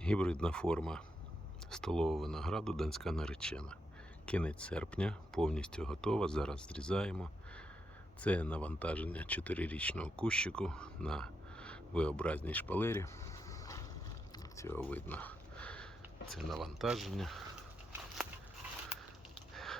Гібридна форма столового винограду Донська наречена. Кінець серпня, повністю готова. Зараз зрізаємо. Це навантаження 4-річного кущику на V-образній шпалері. Цього видно. Це навантаження.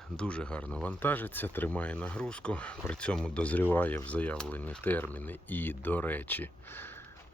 Дуже гарно вантажиться, тримає нагрузку, при цьому дозріває в заявлені терміни і, до речі,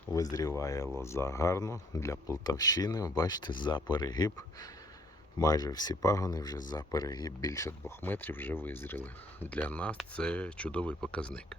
визріває лоза гарно для Полтавщини. Бачите, за перегиб. Майже всі пагони вже за перегиб більше двох метрів вже визріли. Для нас це чудовий показник.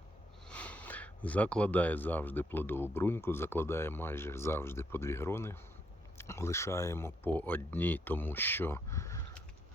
Закладає завжди плодову бруньку, закладає майже завжди по дві грони. Лишаємо по одній, тому що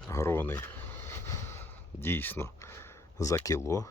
грони дійсно за кіло.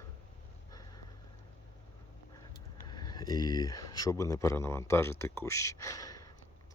І щоб не перенавантажити кущ.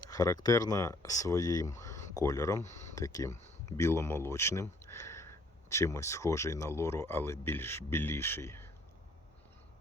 Характерна своїм кольором, таким біломолочним, чимось схожий на лору, але більш біліший.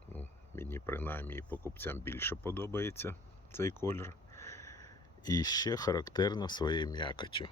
Ну, мені принаймні і покупцям більше подобається цей колір. І ще характерна своєю м'якотю.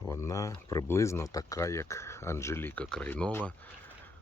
Вона приблизно така, як Анжеліка Крайнова.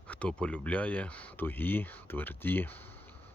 Хто полюбляє тугі, тверді,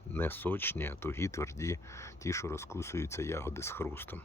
не сочні, а тугі, тверді, ті, що розкусуються ягоди з хрустом.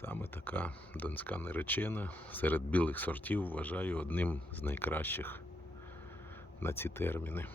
Саме така донська наречена серед білих сортів вважаю одним з найкращих на ці терміни.